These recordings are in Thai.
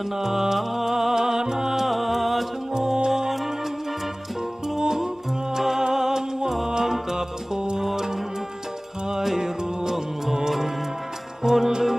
สนาหน้าชงนลุมพรางวางกับคนให้ร่วงหล่นคนลืม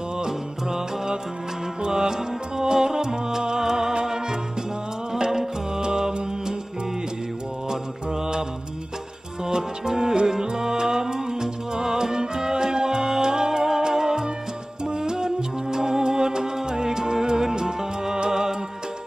ต้นรักกลางทรมานน้ำคำที่วอนรำสดชื่นล้ำชำใจหวานเหมือนชวนให้คืนตาล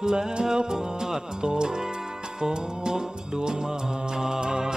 แล้วพลาดตกพกดวงมา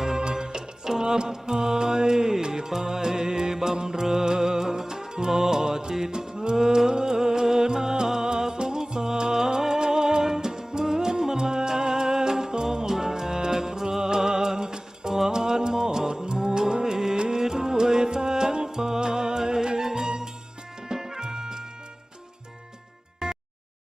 รสับไปไปบำเรอ Claudette Pearl.